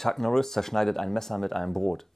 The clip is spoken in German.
Chuck Norris zerschneidet ein Messer mit einem Brot.